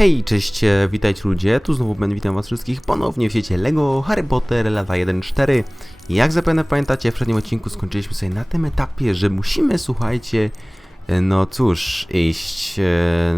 Hej, cześć, e, witajcie ludzie, tu znowu Ben, witam was wszystkich ponownie w świecie LEGO Harry Potter lata 1.4 Jak zapewne pamiętacie, w poprzednim odcinku skończyliśmy sobie na tym etapie, że musimy, słuchajcie, e, no cóż, iść, e,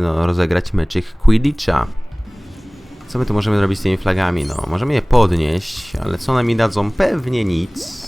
no rozegrać meczyk Quidditcha Co my tu możemy zrobić z tymi flagami? No, możemy je podnieść, ale co nam mi dadzą? Pewnie nic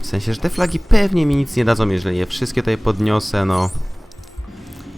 w sensie, że te flagi pewnie mi nic nie dadzą, jeżeli je wszystkie tutaj podniosę, no.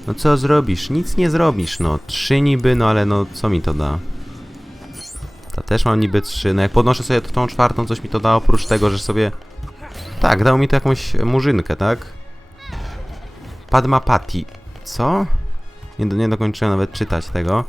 No co zrobisz? Nic nie zrobisz, no. Trzy niby, no ale no co mi to da? Ta też mam niby trzy, no jak podnoszę sobie tą czwartą, coś mi to da, oprócz tego, że sobie... Tak, dał mi to jakąś murzynkę, tak? Padma Patti. Co? Nie, nie dokończyłem nawet czytać tego.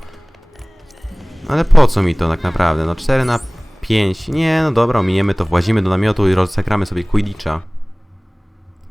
Ale po co mi to tak naprawdę? No 4 na 5. Nie, no dobra, ominiemy to, włazimy do namiotu i rozegramy sobie Quidditcha.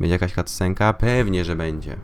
Będzie jakaś cutscenka? Pewnie, że będzie.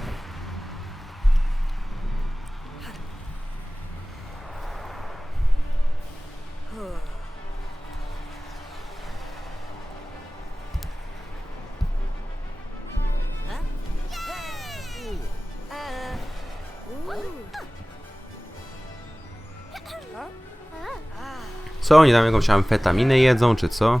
Co, oni tam jakąś amfetaminę jedzą, czy co?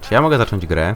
Czy ja mogę zacząć grę?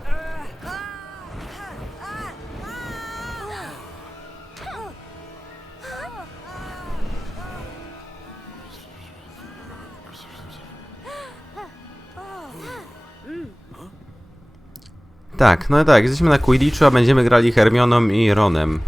Tak, no tak, jesteśmy na Quidditchu, a będziemy grali Hermioną i Ronem.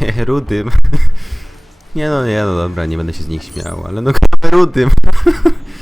Rudym. Nie no, nie no, dobra, nie będę się z nich śmiał, ale no gramy Rudym.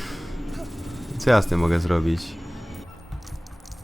Co ja z tym mogę zrobić?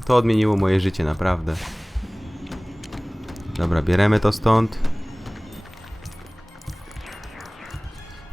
To odmieniło moje życie, naprawdę. Dobra, bieremy to stąd.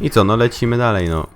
I co, no lecimy dalej, no.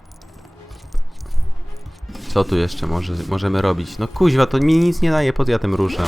Co tu jeszcze może, możemy robić? No kuźwa, to mi nic nie daje, po co ja tym ruszam?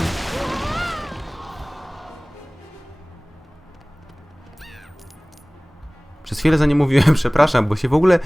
Przez chwilę za nie mówiłem, przepraszam, bo się w ogóle...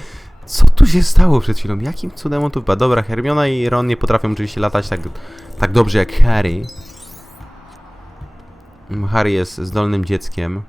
Co tu się stało przed chwilą? Jakim cudem on tu wpadł? Dobra, Hermiona i Ron nie potrafią oczywiście latać tak, tak dobrze jak Harry. Harry jest zdolnym dzieckiem.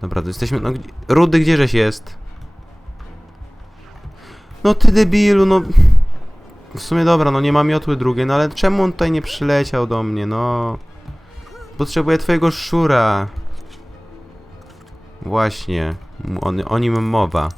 Dobra, to jesteśmy... No, gdzie- Rudy, gdzieżeś jest? No ty debilu, no... W sumie dobra, no nie mam miotły drugiej, no ale czemu on tutaj nie przyleciał do mnie, no... Potrzebuję twojego szczura. Właśnie. On, o nim mowa.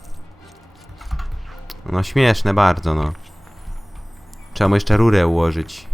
No śmieszne bardzo, no. Trzeba mu jeszcze rurę ułożyć.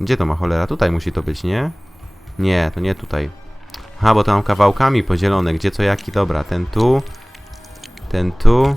Gdzie to ma cholera? Tutaj musi to być, nie? Nie, to nie tutaj. Aha, bo to mam kawałkami podzielone. Gdzie co jaki? Dobra, ten tu. Ten tu.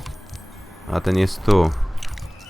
A ten jest tu.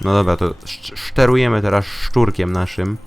No dobra, to sz szterujemy teraz szczurkiem naszym.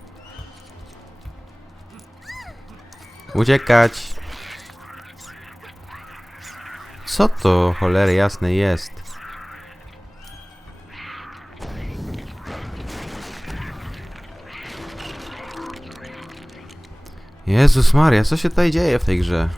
Uciekać! Co to cholery jasne jest? Jezus Maria, co się tutaj dzieje w tej grze?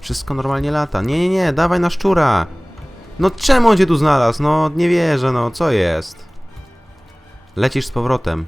Wszystko normalnie lata. Nie, nie, nie, dawaj na szczura! No czemu on cię tu znalazł? No nie wierzę, no co jest? Lecisz z powrotem.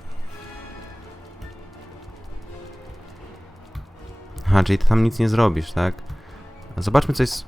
Aha, czyli ty tam nic nie zrobisz, tak? Zobaczmy co jest...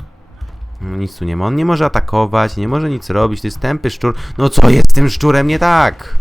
No, nic tu nie ma. On nie może atakować, nie może nic robić. To jest tępy szczur. No co jest z tym szczurem nie tak?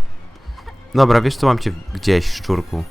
Dobra, wiesz co mam cię gdzieś, szczurku.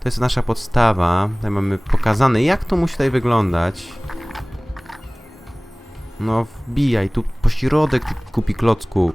To jest nasza podstawa. Tutaj mamy pokazane, jak to musi tutaj wyglądać. No wbijaj tu po środek, ty kupi klocku.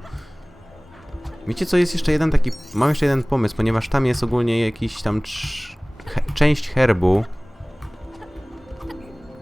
Wiecie co, jest jeszcze jeden taki... Mam jeszcze jeden pomysł, ponieważ tam jest ogólnie jakiś tam... He, część herbu.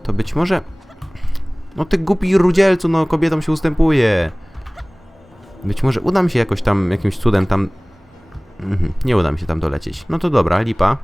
To być może... No ty głupi rudzielcu, no kobietom się ustępuje. Być może uda mi się jakoś tam, jakimś cudem tam... Mhm, nie uda mi się tam dolecieć. No to dobra, lipa.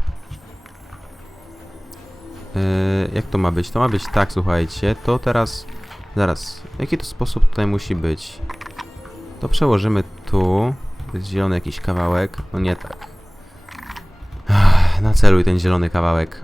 Yy, jak to ma być? To ma być tak, słuchajcie. To teraz... Zaraz, jaki to sposób tutaj musi być? To przełożymy tu. Jest zielony jakiś kawałek. No nie tak. Ach, Naceluj ten zielony kawałek.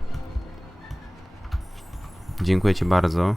Dziękuję ci bardzo.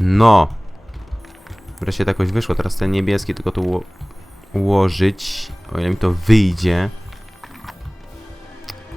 No! Wreszcie to jakoś wyszło. Teraz ten niebieski tylko tu uło ułożyć. O ile mi to wyjdzie.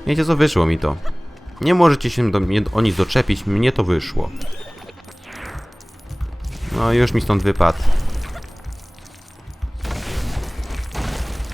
Wiecie co? Wyszło mi to. Nie możecie się do mnie o nic doczepić. Mnie to wyszło. No już mi stąd wypadł.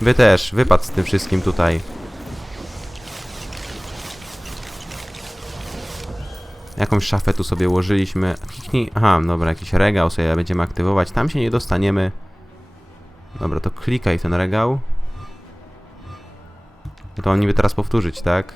Wy też, wypad z tym wszystkim tutaj. Jakąś szafę tu sobie ułożyliśmy. Kliknij. Aha, dobra, jakiś regał sobie będziemy aktywować. Tam się nie dostaniemy. Dobra, to klikaj ten regał. To on niby teraz powtórzyć, tak?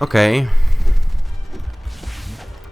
Okej.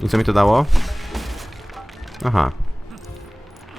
I co mi to dało? Aha.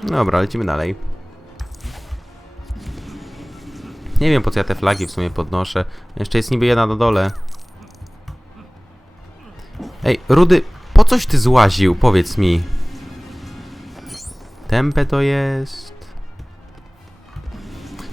Dobra, lecimy dalej. Nie wiem po co ja te flagi w sumie podnoszę. Jeszcze jest niby jedna na dole. Ej, Rudy, po coś ty złaził? Powiedz mi. Tempę to jest...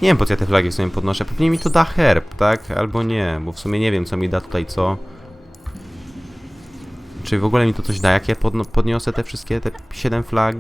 Nie wiem po co ja te flagi w sumie podnoszę. Pewnie mi to da herb, tak? Albo nie, bo w sumie nie wiem co mi da tutaj co. Czy w ogóle mi to coś da, jak ja podniosę te wszystkie, te 7 flag?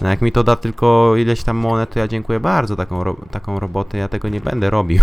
No jak mi to da tylko ileś tam monet, to ja dziękuję bardzo taką, ro taką robotę, ja tego nie będę robił.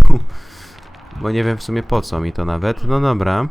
Bo nie wiem w sumie po co mi to nawet. No dobra.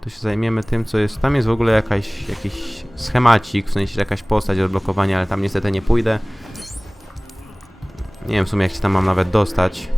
Tu się zajmiemy tym, co jest... Tam jest w ogóle jakaś, jakiś schemacik, w sensie jakaś postać do odblokowania, ale tam niestety nie pójdę. Nie wiem w sumie jak się tam mam nawet dostać.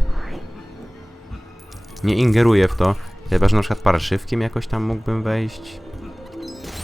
Nie ingeruję w to. Chyba, że na przykład parszywkiem jakoś tam mógłbym wejść.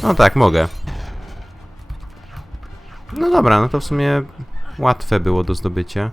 No tak, mogę. No dobra, no to w sumie łatwe było do zdobycia.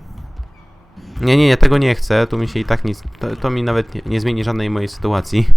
Nie, nie, ja tego nie chcę, tu mi się i tak nic, to, to mi nawet nie, nie zmieni żadnej mojej sytuacji.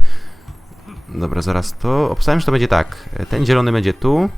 Dobra, zaraz to, obstawiam, że to będzie tak, ten zielony będzie tu.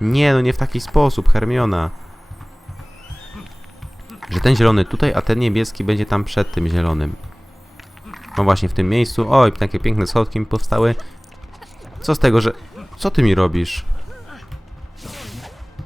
Nie, no nie w taki sposób, Hermiona. Że ten zielony tutaj, a ten niebieski będzie tam przed tym zielonym. No właśnie, w tym miejscu. Oj, takie piękne schodki mi powstały. Co z tego, że... Co ty mi robisz?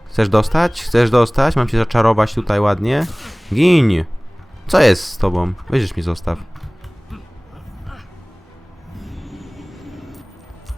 Chcesz dostać? Chcesz dostać? Mam cię zaczarować tutaj ładnie? Gin! Co jest z tobą? Weźesz mi zostaw.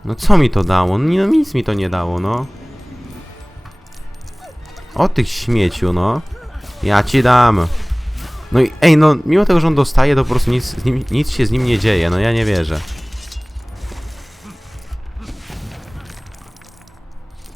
No co mi to dało? No nic mi to nie dało, no. O tych śmieciu, no. Ja ci dam. No i ej, no mimo tego, że on dostaje, to po prostu nic, z nim, nic się z nim nie dzieje, no ja nie wierzę.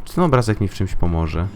Czy ten obrazek mi w czymś pomoże?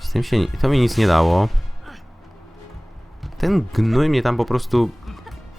Z tym się... to mi nic nie dało. Ten gnój mnie tam po prostu...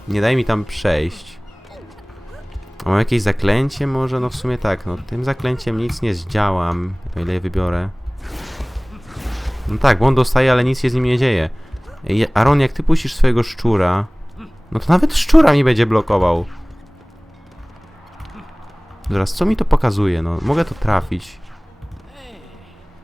Nie daje mi tam przejść. A mam jakieś zaklęcie może? No w sumie tak, no tym zaklęciem nic nie zdziałam, o ile je wybiorę. No tak, bo on dostaje, ale nic się z nim nie dzieje. Ej, Aaron, jak ty puścisz swojego szczura, no to nawet szczura mi będzie blokował. Zaraz, co mi to pokazuje? No, mogę to trafić.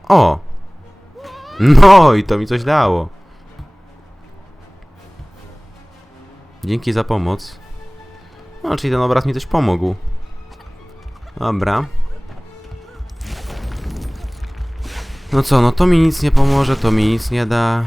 O! No i to mi coś dało. Dzięki za pomoc. No, czyli ten obraz mi coś pomógł. Dobra. No co, no to mi nic nie pomoże, to mi nic nie da.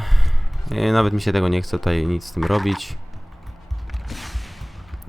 Nawet mi się tego nie chce tutaj nic z tym robić.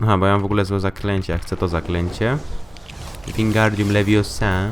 Aha, bo ja mam w ogóle złe zaklęcie, ja chcę to zaklęcie. Wingardium Leviosa.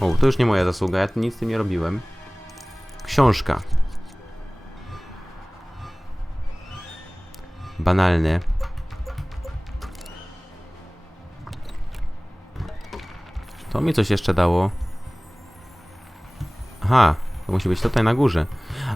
O, to już nie moja zasługa, ja nic z tym nie robiłem. Książka. Banalne. To mi coś jeszcze dało. Aha, to musi być tutaj na górze.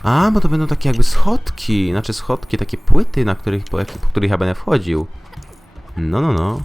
A, bo to będą takie jakby schodki. Znaczy schodki, takie płyty, na których, po, po których ja będę wchodził. No, no, no.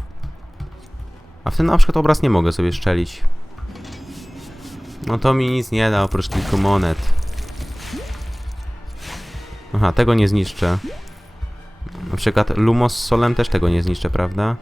A w ten na przykład obraz nie mogę sobie szczelić. No to mi nic nie da, oprócz kilku monet. Aha, tego nie zniszczę. Na przykład Lumos Solem też tego nie zniszczę, prawda?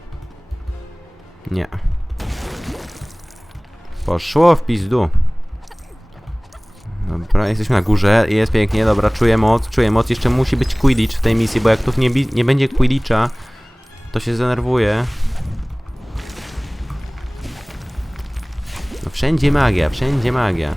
Nie. Poszło w pizdu. Dobra, jesteśmy na górze, jest pięknie, dobra, czuję moc, czuję moc, jeszcze musi być Quidditch w tej misji, bo jak tu nie, nie będzie Quidditcha, to się zdenerwuję. No wszędzie magia, wszędzie magia.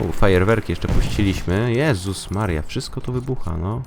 O, fajerwerki jeszcze puściliśmy. Jezus Maria, wszystko tu wybucha, no.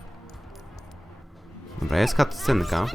Dobra, jest cutscenka.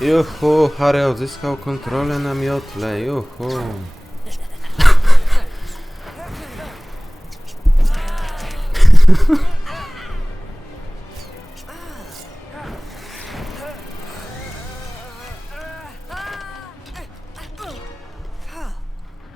Juhu, Harry odzyskał kontrolę na miotle, juhu.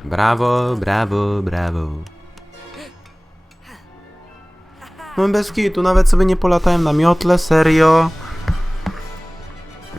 Brawo, brawo, brawo. No bez kitu, nawet sobie nie polatałem na miotle, serio.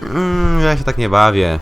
Mm, ja się tak nie bawię.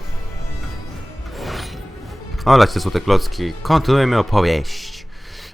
Olać te złote klocki. Kontynuujemy opowieść.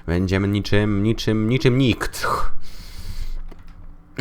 Będziemy niczym, niczym, niczym nikt.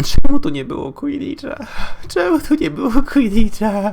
Czemu tu nie było Quidditcha? Czemu tu nie było Quidditcha?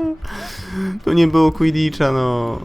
tu nie było Quidditcha, no.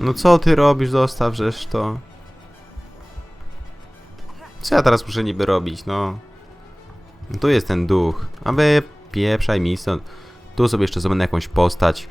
No co ty robisz? Zostaw żeż to. Co ja teraz muszę niby robić, no? Tu jest ten duch. A wy pieprzaj mi stąd. Tu sobie jeszcze zdobędę jakąś postać.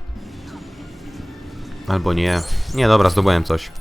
Albo nie. Nie, dobra, zdobyłem coś.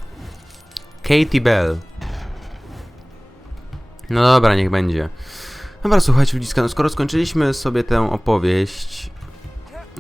Katie Bell. No dobra, niech będzie. Dobra, słuchajcie, ludziska, no skoro skończyliśmy sobie tę opowieść,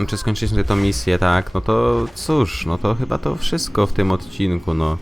czy skończyliśmy sobie tą misję, tak, no to cóż, no to chyba to wszystko w tym odcinku, no.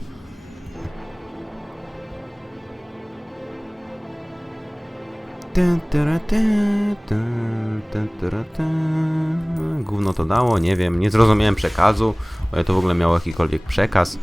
Gówno to dało, nie wiem, nie zrozumiałem przekazu, o ja to w ogóle miało jakikolwiek przekaz.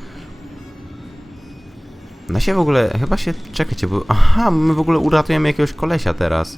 Da się w ogóle, chyba się, czekajcie, bo, aha, my w ogóle uratujemy jakiegoś kolesia teraz.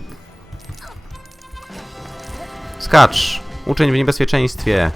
Skacz, uczeń w niebezpieczeństwie.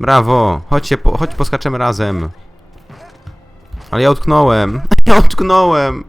Brawo, chodźcie, po, chodź poskaczemy razem. Ale ja utknąłem, ja utknąłem.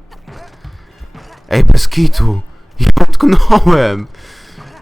Ej, bez kitu! Ja utknąłem!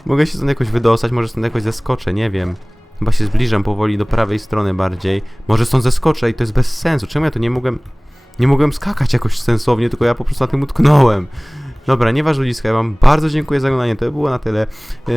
Mogę się stąd jakoś wydostać, może stąd jakoś zeskoczę, nie wiem. Chyba się zbliżam powoli do prawej strony bardziej. Może stąd zeskoczę i to jest bez sensu. Czemu ja tu nie mogłem... Nie mogłem skakać jakoś sensownie, tylko ja po prostu na tym utknąłem. Dobra, nieważne ludziska, ja wam bardzo dziękuję za oglądanie, to by było na tyle. Yy...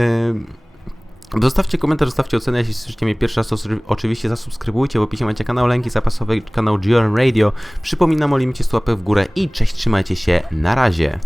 Zostawcie komentarz, zostawcie ocenę, jeśli słyszycie mnie pierwszy raz, to oczy- oczywiście zasubskrybujcie, w opisie macie kanał Lęki Zapasowe, kanał GRN Radio. Przypominam o limicie 100 łapek w górę i cześć, trzymajcie się, na razie.